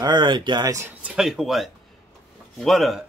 All right, guys, tell you what, what a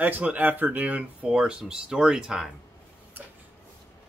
excellent afternoon for some story time.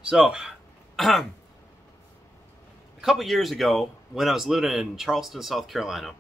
So, a couple years ago, when I was living in Charleston, South Carolina,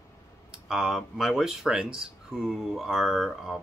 uh, my wife's friends, who are um,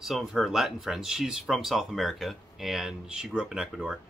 some of her Latin friends, she's from South America and she grew up in Ecuador,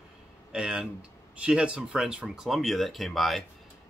and she had some friends from Colombia that came by,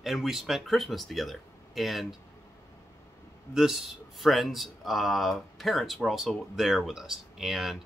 and we spent Christmas together. And this friend's uh, parents were also there with us. And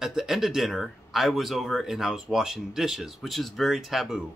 at the end of dinner, I was over and I was washing dishes, which is very taboo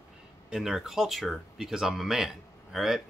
in their culture because I'm a man. All right.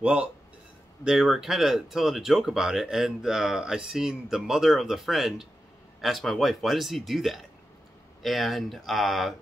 Well, they were kind of telling a joke about it, and uh, I seen the mother of the friend ask my wife, "Why does he do that?" And uh,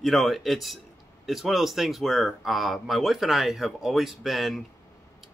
you know, it's it's one of those things where uh, my wife and I have always been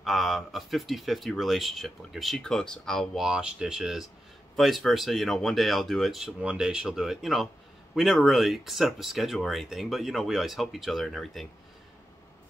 uh, a 50-50 relationship. Like if she cooks, I'll wash dishes, vice versa. You know, one day I'll do it, one day she'll do it. You know, we never really set up a schedule or anything, but you know, we always help each other and everything.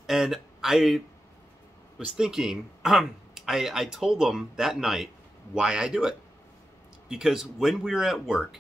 And I was thinking, I, I told them that night why I do it. Because when we're at work,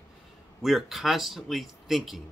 we are constantly thinking.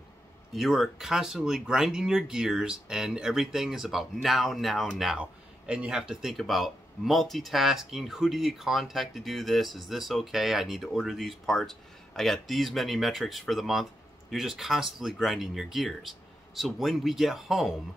You are constantly grinding your gears, and everything is about now, now, now and you have to think about multitasking. Who do you contact to do this? Is this okay? I need to order these parts. I got these many metrics for the month. You're just constantly grinding your gears. So when we get home,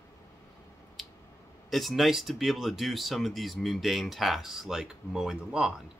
it's nice to be able to do some of these mundane tasks like mowing the lawn,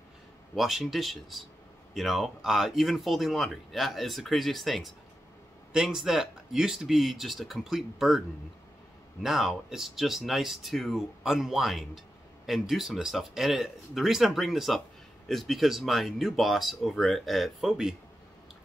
washing dishes, you know, uh, even folding laundry. Yeah, it's the craziest things. Things that used to be just a complete burden now it's just nice to unwind and do some of this stuff. And it, the reason I'm bringing this up is because my new boss over at, at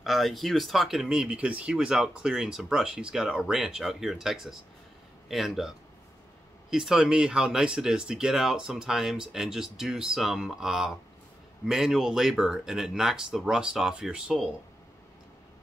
uh, he was talking to me because he was out clearing some brush. He's got a ranch out here in Texas. And uh, he's telling me how nice it is to get out sometimes and just do some uh, manual labor and it knocks the rust off your soul.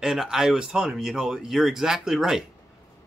And I was telling him, you know, you're exactly right.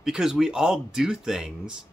Because we all do things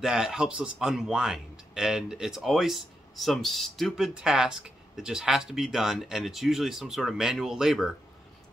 that helps us unwind. And it's always some stupid task that just has to be done. And it's usually some sort of manual labor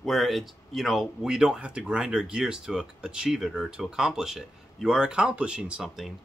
where it you know we don't have to grind our gears to achieve it or to accomplish it. You are accomplishing something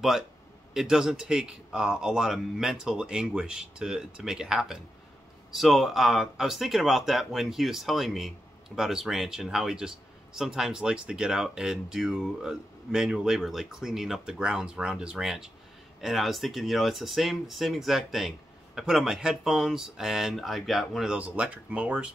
but it doesn't take uh, a lot of mental anguish to to make it happen. So uh, i was thinking about that when he was telling me about his ranch and how he just sometimes likes to get out and do uh, manual labor, like cleaning up the grounds around his ranch. And I was thinking, you know, it's the same same exact thing. I put on my headphones and I've got one of those electric mowers.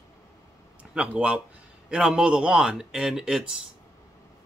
And I'll go out and I'll mow the lawn and it's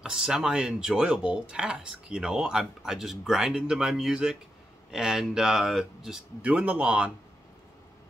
a semi-enjoyable task, you know. I, I just grind into my music and uh, just doing the lawn.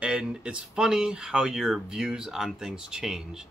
And it's funny how your views on things change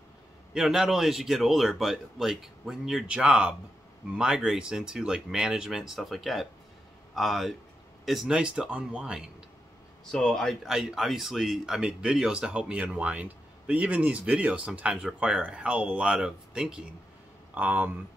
you know, not only as you get older, but like when your job migrates into like management and stuff like that, uh, it's nice to unwind. So I, I obviously I make videos to help me unwind, but even these videos sometimes require a hell of a lot of thinking. Um,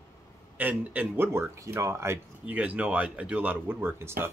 and and woodwork, you know, I you guys know I, I do a lot of woodwork and stuff.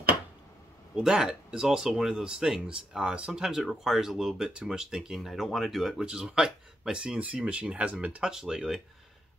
Well, that is also one of those things. Uh, sometimes it requires a little bit too much thinking. I don't want to do it, which is why my CNC machine hasn't been touched lately.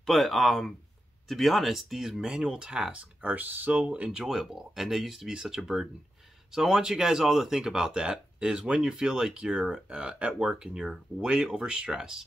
But um, to be honest, these manual tasks are so enjoyable, and they used to be such a burden. So I want you guys all to think about that. Is when you feel like you're uh, at work and you're way overstressed,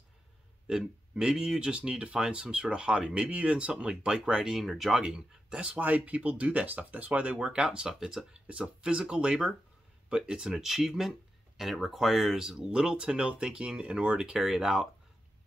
then maybe you just need to find some sort of hobby. Maybe even something like bike riding or jogging that's why people do that stuff. That's why they work out and stuff. It's a it's a physical labor, but it's an achievement and it requires little to no thinking in order to carry it out.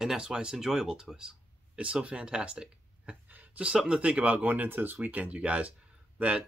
And that's why it's enjoyable to us. It's so fantastic. Just something to think about going into this weekend, you guys, that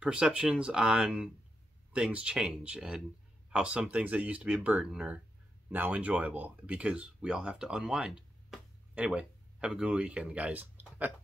perceptions on things change and how some things that used to be a burden are now enjoyable because we all have to unwind. Anyway, have a good weekend, guys.